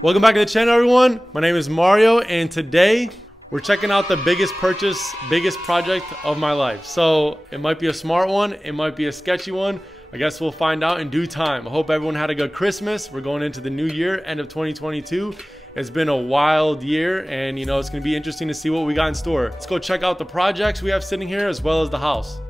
Welcome back to the channel, everyone. My name is Mario, and today we're checking out the biggest purchase, biggest project of my life. So it might be a smart one, it might be a sketchy one. I guess we'll find out in due time. I hope everyone had a good Christmas. We're going into the new year, end of 2022. It's been a wild year, and you know, it's gonna be interesting to see what we got in store. Let's go check out the projects we have sitting here as well as the house.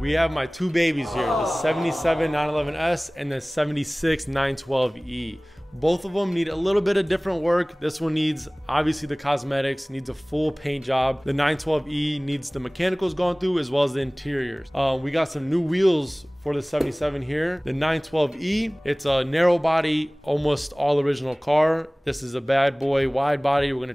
We have my two babies here, the 77 911S and the 76 912E. Both of them need a little bit of different work. This one needs obviously the cosmetics, needs a full paint job. The 912E needs the mechanicals going through as well as the interiors. Uh, we got some new wheels for the 77 here. The 912E, it's a narrow body, almost all original car. This is a bad boy wide body. We're gonna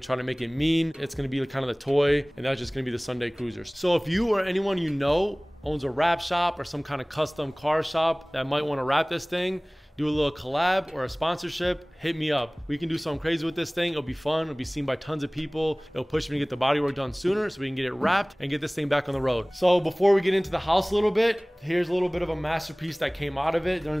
try to make it mean. It's gonna be the kind of the toy and that's just gonna be the Sunday Cruisers. So if you or anyone you know owns a wrap shop or some kind of custom car shop that might want to wrap this thing, do a little collab or a sponsorship, hit me up. We can do something crazy with this thing. It'll be fun. It'll be seen by tons of people. It'll push me to get the body work done sooner so we can get it wrapped and get this thing back on the road. So before we get into the house a little bit, here's a little bit of a masterpiece that came out of it during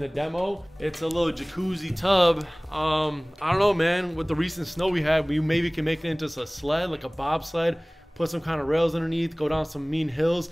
the demo. It's a little jacuzzi tub. Um, I don't know, man. With the recent snow we had, we maybe can make it into a sled, like a bobsled, put some kind of rails underneath, go down some mean hills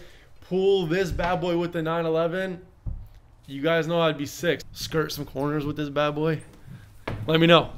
pull this bad boy with the 911, you guys know I'd be sick. Skirt some corners with this bad boy. Let me know.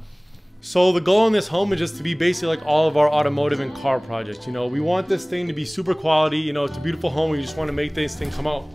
So the goal in this home is just to be basically like all of our automotive and car projects. You know, we want this thing to be super quality. You know, it's a beautiful home. We just want to make this thing come out.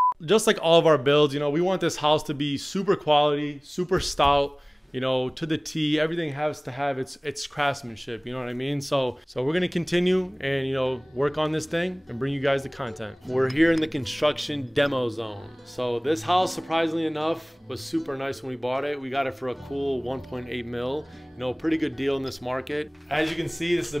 Just like all of our builds, you know, we want this house to be super quality, super stout you know, to the T. Everything has to have its its craftsmanship. You know what I mean? So so we're gonna continue and you know work on this thing and bring you guys the content. We're here in the construction demo zone. So this house, surprisingly enough, was super nice when we bought it. We got it for a cool 1.8 mil. You know, pretty good deal in this market. As you can see, this is a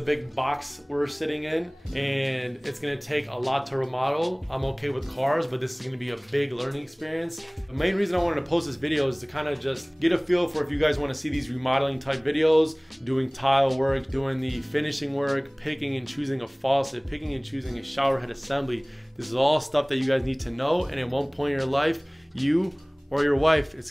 big box we're sitting in and it's gonna take a lot to remodel. I'm okay with cars, but this is gonna be a big learning experience. The main reason I wanted to post this video is to kind of just get a feel for if you guys wanna see these remodeling type videos, doing tile work, doing the finishing work, picking and choosing a faucet, picking and choosing a shower head assembly. This is all stuff that you guys need to know and at one point in your life, you or your wife, it's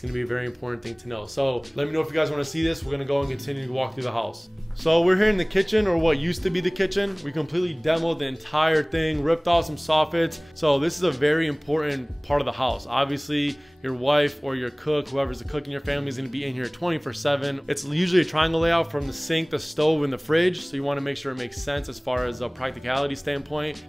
gonna be a very important thing to know. So let me know if you guys wanna see this. We're gonna go and continue to walk through the house. So we're here in the kitchen or what used to be the kitchen. We completely demoed the entire thing, ripped off some soffits. So this is a very important part of the house. Obviously, your wife or your cook, whoever's the cook in your family is gonna be in here 24 seven. It's usually a triangle layout from the sink, the stove, and the fridge. So you wanna make sure it makes sense as far as a practicality standpoint,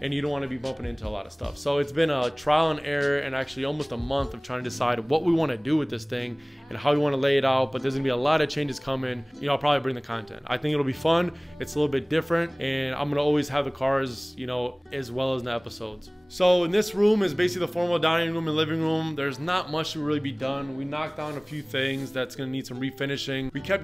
and you don't wanna be bumping into a lot of stuff. So it's been a trial and error and actually almost a month of trying to decide what we wanna do with this thing and how we wanna lay it out, but there's gonna be a lot of changes coming. You know, I'll probably bring the content. I think it'll be fun. It's a little bit different, and I'm gonna always have the cars, you know, as well as the episodes. So in this room is basically the formal dining room and living room. There's not much to really be done. We knocked down a few things that's gonna need some refinishing. We kept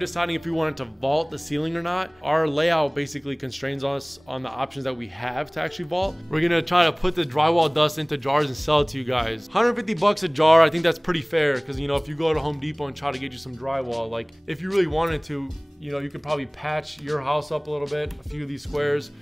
deciding if we wanted to vault the ceiling or not. Our layout basically constrains us on the options that we have to actually vault. We're gonna try to put the drywall dust into jars and sell it to you guys. 150 bucks a jar, I think that's pretty fair because you know, if you go to Home Depot and try to get you some drywall, like if you really wanted to, you know, you could probably patch your house up a little bit, a few of these squares.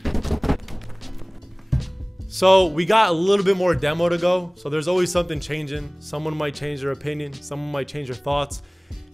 So we got a little bit more demo to go. So there's always something changing. Someone might change their opinion. Someone might change their thoughts.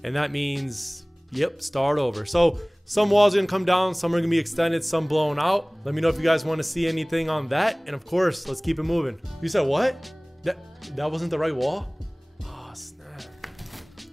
And that means, yep, start over. So some walls are gonna come down. Some are gonna be extended, some blown out. Let me know if you guys wanna see anything on that. And of course, let's keep it moving. You said what? That, that wasn't the right wall? Oh, snap.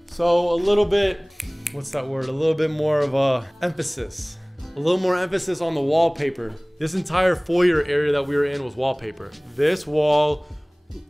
So a little bit, what's that word? A little bit more of a emphasis a little more emphasis on the wallpaper. This entire foyer area that we were in was wallpaper. This wall,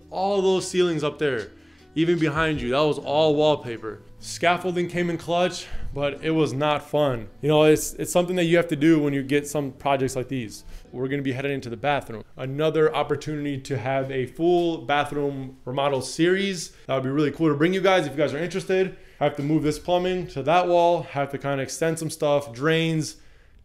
all those ceilings up there, even behind you, that was all wallpaper. Scaffolding came in clutch, but it was not fun. You know, it's, it's something that you have to do when you get some projects like these. We're gonna be headed into the bathroom. Another opportunity to have a full bathroom remodel series. That would be really cool to bring you guys if you guys are interested. I have to move this plumbing to that wall, have to kind of extend some stuff, drains,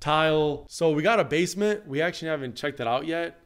tile. So we got a basement. We actually haven't checked it out yet.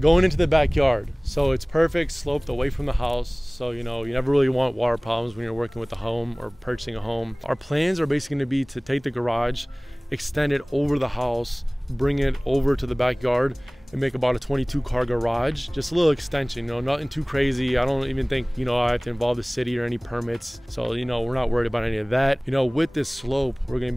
Going into the backyard. So it's perfect, sloped away from the house. So, you know, you never really want water problems when you're working with a home or purchasing a home. Our plans are basically gonna be to take the garage, extend it over the house, bring it over to the backyard and make about a 22 car garage just a little extension you know nothing too crazy i don't even think you know i have to involve the city or any permits so you know we're not worried about any of that you know with this slope we're going to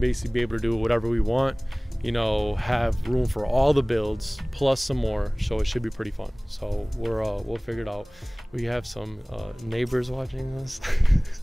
basically be able to do whatever we want you know have room for all the builds plus some more so it should be pretty fun so we're uh, we'll figure it out we have some uh, neighbors watching us.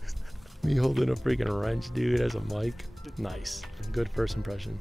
me holding a freaking wrench dude as a mic nice good first impression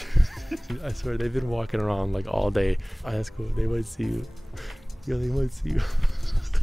I swear they've been walking around like all day. Oh, that's cool. They might see you. Yeah, they might see you.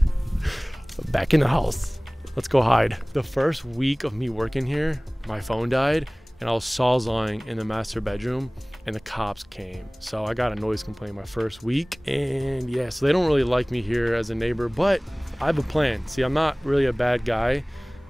Back in the house. Let's go hide. The first week of me working here, my phone died and I was sawzawing in the master bedroom and the cops came. So I got a noise complaint my first week. And yeah, so they don't really like me here as a neighbor, but I have a plan. See, I'm not really a bad guy.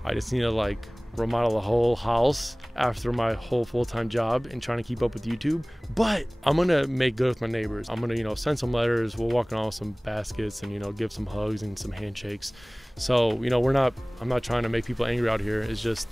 I just need to like remodel the whole house after my whole full-time job and trying to keep up with YouTube. But I'm gonna make good with my neighbors. I'm gonna, you know, send some letters. We'll walk around with some baskets and you know, give some hugs and some handshakes. So you know, we're not. I'm not trying to make people angry out here. It's just,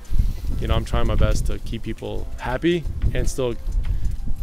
you know, I'm trying my best to keep people happy and still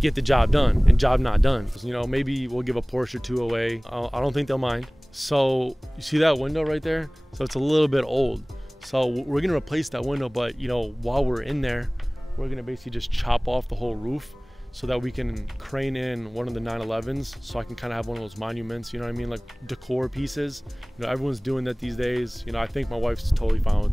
get the job done and job not done. You know, maybe we'll give a Porsche or two away. I don't think they'll mind. So you see that window right there? So it's a little bit old. So we're gonna replace that window, but you know, while we're in there, we're gonna basically just chop off the whole roof so that we can crane in one of the 911s so I can kind of have one of those monuments, you know what I mean? Like decor pieces. You know, everyone's doing that these days. You know, I think my wife's totally fine with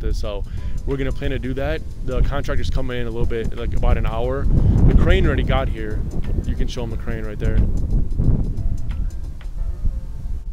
this. So we're gonna plan to do that. The contractor's coming in a little bit, like about an hour. The crane already got here. You can show them the crane right there.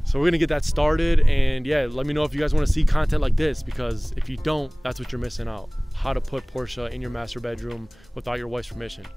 So we're gonna get that started and yeah, let me know if you guys wanna see content like this because if you don't, that's what you're missing out. How to put Porsche in your master bedroom without your wife's permission.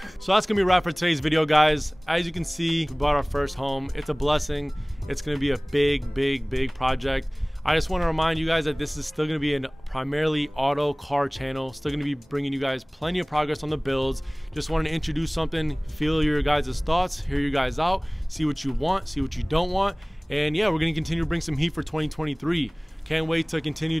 So that's gonna be a wrap for today's video, guys. As you can see, we bought our first home. It's a blessing. It's gonna be a big, big, big project. I just want to remind you guys that this is still going to be a primarily auto car channel. Still going to be bringing you guys plenty of progress on the builds. Just wanted to introduce something, feel your guys' thoughts, hear you guys out, see what you want, see what you don't want. And yeah, we're going to continue to bring some heat for 2023. Can't wait to continue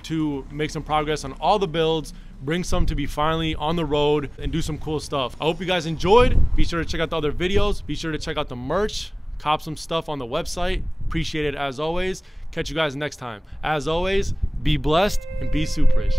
to make some progress on all the builds, bring some to be finally on the road and do some cool stuff. I hope you guys enjoyed. Be sure to check out the other videos. Be sure to check out the merch, cop some stuff on the website. Appreciate it as always. Catch you guys next time. As always, be blessed and be superish.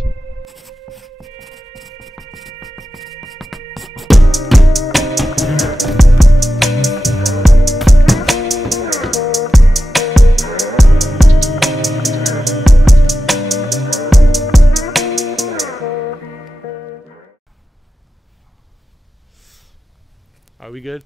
Good?